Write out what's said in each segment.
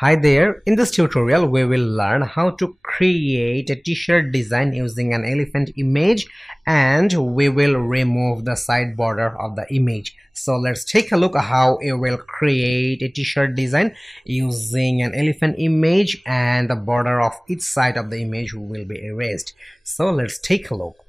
Hi there, in this tutorial we will learn how to create a t-shirt design using an elephant image and we will remove the side border of the image. So let's take a look how you will create a t-shirt design using an elephant image and the border of each side of the image will be erased. So let's take a look.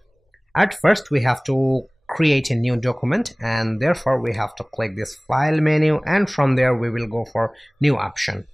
At first we have to create a new document and therefore we have to click this file menu and from there we will go for new option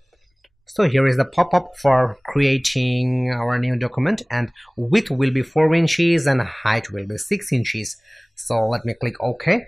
so here is the pop-up for creating our new document and width will be 4 inches and height will be 6 inches. So let me click ok.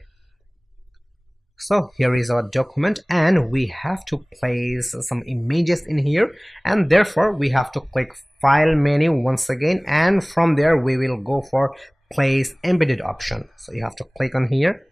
So here is our document and we have to place some images in here and therefore we have to click file menu once again and from there we will go for place embedded option. So you have to click on here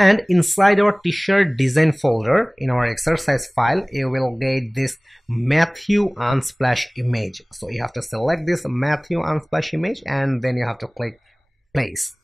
and inside our t-shirt design folder in our exercise file you will get this Matthew Unsplash image. So you have to select this Matthew Unsplash image and then you have to click place.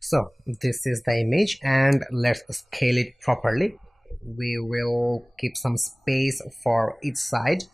So this is the image and let's scale it properly. We will keep some space for each side.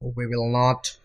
We will not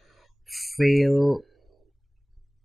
fill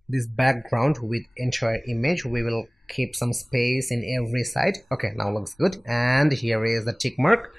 this background with entire image. We will keep some space in every side. Okay now looks good. And here is the tick mark.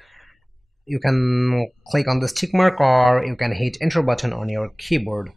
You can click on this tick mark or you can hit enter button on your keyboard.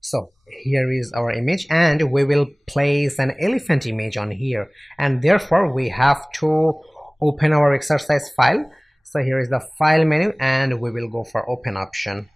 So here is our image and we will place an elephant image on here. And therefore we have to open our exercise file. So here is the file menu and we will go for open option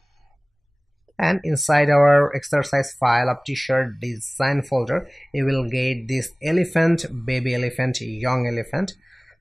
and inside our exercise file of t-shirt design folder you will get this elephant baby elephant young elephant.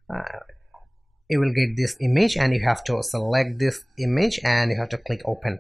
Uh, you will get this image and you have to select this image and you have to click open.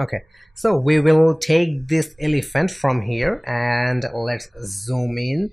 Okay so we will take this elephant from here and let's zoom in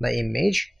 the image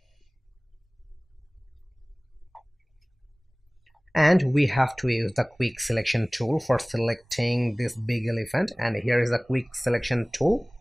and we have to use the quick selection tool for selecting this big elephant. And here is the quick selection tool.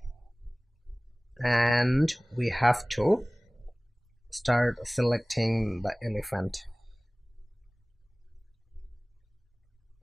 And we have to start selecting the elephant.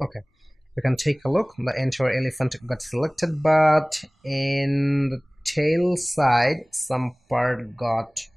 Okay we can take a look. The entire elephant got selected but in the tail side some part got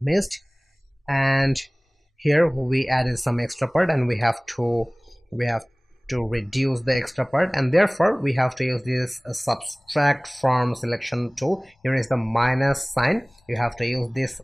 missed. And here we added some extra part and we have to we have to reduce the extra part. And therefore we have to use this uh, subtract from selection tool. Here is the minus sign. You have to use this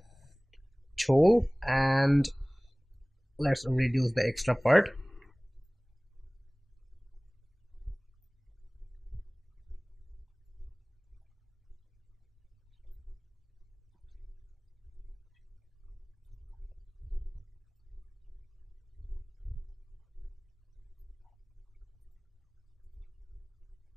tool and let's reduce the extra part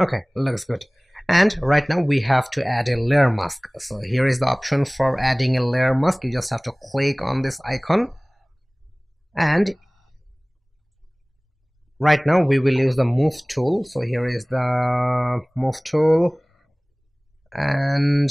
okay looks good. And right now we have to add a layer mask. So here is the option for adding a layer mask. You just have to click on this icon. And right now we will use the move tool. So here is the move tool. And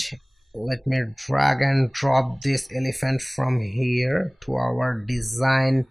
let me drag and drop this elephant from here to our design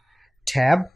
tab.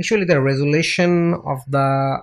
Actually the resolution of the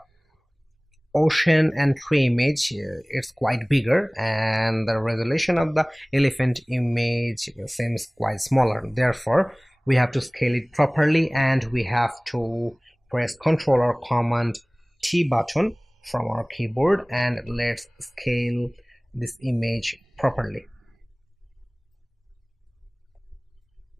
ocean and tree image uh, it's quite bigger and the resolution of the elephant image seems quite smaller. Therefore we have to scale it properly and we have to press ctrl or command t button from our keyboard and let's scale this image properly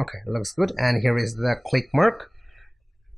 okay looks good. And here is the click mark.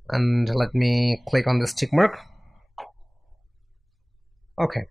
And let me click on this tick mark. Okay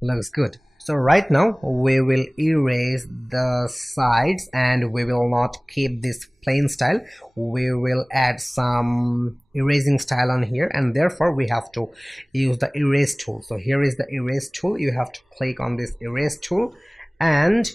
looks good. So right now we will erase the sides and we will not keep this plain style. We will add some erasing style on here. And therefore we have to use the erase tool. So here is the erase tool. You have to click on this erase tool. And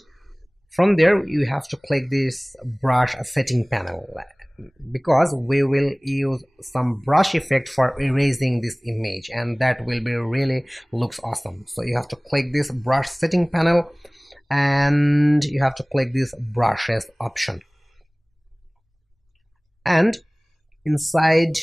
from there you have to click this brush setting panel because we will use some brush effect for erasing this image and that will be really looks awesome. So you have to click this brush setting panel and you have to click this brushes option. And inside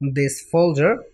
this folder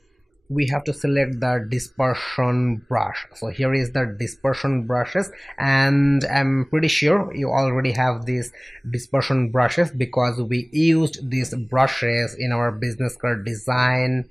we have to select the dispersion brush. So here is the dispersion brushes and i'm pretty sure you already have these dispersion brushes because we used these brushes in our business card design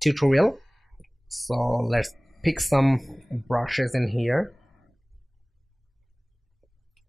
tutorial. So let's pick some brushes in here.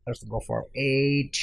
Let's go for eight.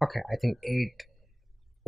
Okay i think eight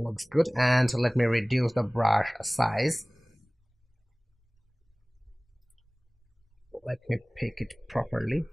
looks good. And let me reduce the brush size. Let me pick it properly.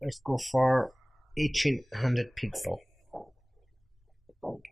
Let's go for 1800 pixel.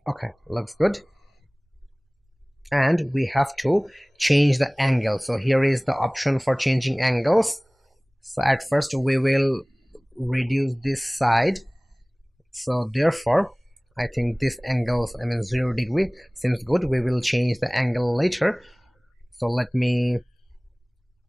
Okay looks good. And we have to change the angle. So here is the option for changing angles. So at first we will reduce this side so therefore I think this angles I mean 0 degree seems good. We will change the angle later. So let me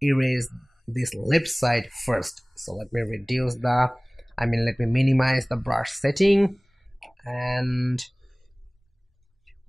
erase this left side first. So let me reduce the I mean let me minimize the brush setting. And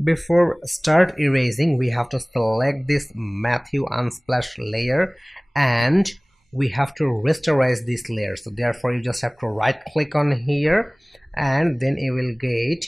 before start erasing we have to select this Matthew Unsplash layer and we have to rasterize this layer. So therefore you just have to right click on here and then you will get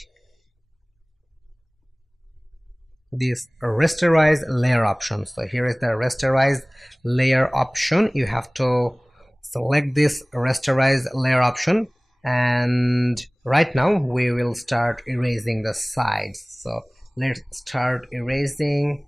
this rasterize layer option. So here is the rasterize layer option. You have to select this rasterize layer option. And right now we will start erasing the sides. So let's start erasing.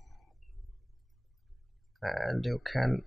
And you can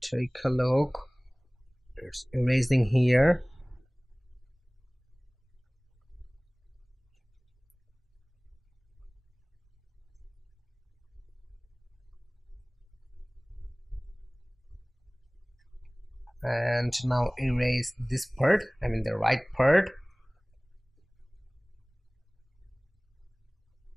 take a look. It's erasing here and now erase this part I mean the right part.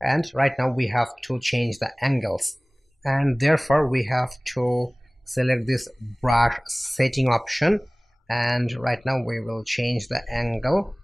And right now we have to change the angles. And therefore we have to select this brush setting option. And right now we will change the angle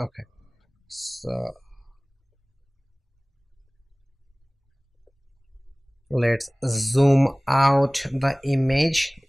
okay. So let's zoom out the image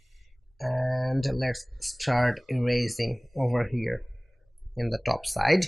and let's start erasing over here in the top side.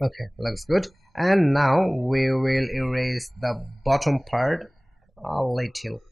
Okay looks good. And now we will erase the bottom part a little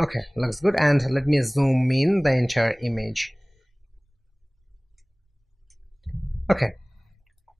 okay looks good. And let me zoom in the entire image. Okay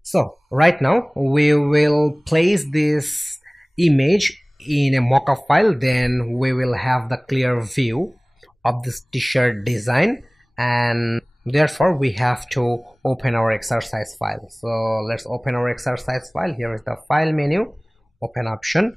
so right now we will place this image in a mockup file. Then we will have the clear view of this t-shirt design. And therefore we have to open our exercise file. So let's open our exercise file. Here is the file menu. Open option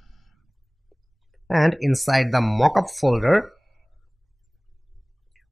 and inside the mockup folder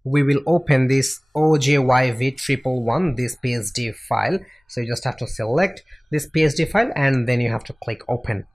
we will open this OJYV triple one this PSD file. So you just have to select this PSD file and then you have to click open.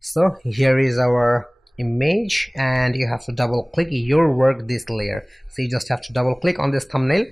So here is our image and you have to double click your work this layer. So you just have to double click on this thumbnail.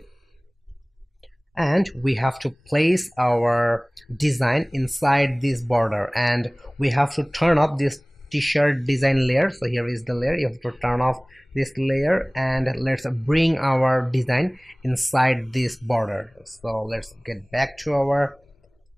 And we have to place our design inside this border. And we have to turn up this t-shirt design layer. So here is the layer. You have to turn off this layer and let's bring our design inside this border. So let's get back to our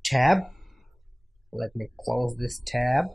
tab. Let me close this tab.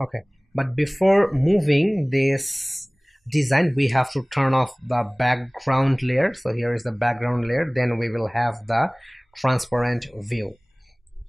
Okay but before moving this design we have to turn off the background layer. So here is the background layer. Then we will have the transparent view.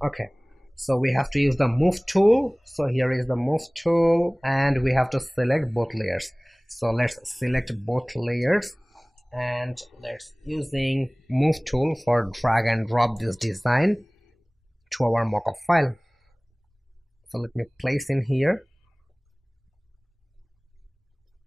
Okay so we have to use the move tool. So here is the move tool and we have to select both layers. So let's select both layers and let's using move tool for drag and drop this design to our mockup file. So let me place in here.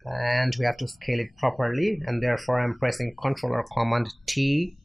And we have to scale it properly and therefore I'm pressing controller command T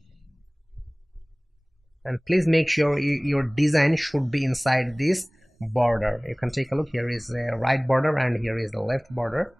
and please make sure you, your design should be inside this border. You can take a look. Here is the right border and here is the left border.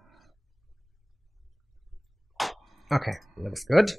Okay looks good.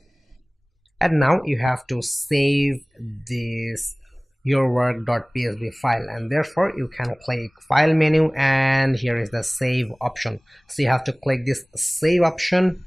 And now you have to save this your work.psb file. And therefore you can click file menu and here is the save option. So you have to click this save option.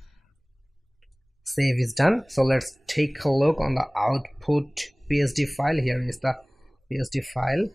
Save is done. So let's take a look on the output psd file. Here is the psd file.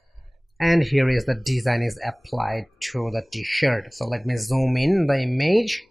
And here is the design is applied to the t-shirt. So let me zoom in the image.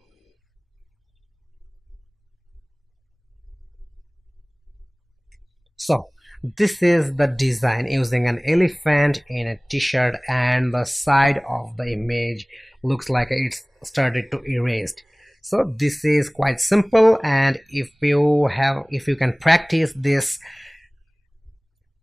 So this is the design using an elephant in a t-shirt and the side of the image looks like it's started to erased. So this is quite simple and if you have if you can practice this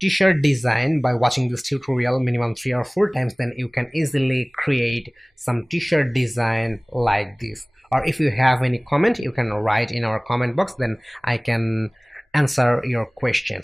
t-shirt design by watching this tutorial minimum three or four times then you can easily create some t-shirt design like this. Or if you have any comment you can write in our comment box then i can answer your questions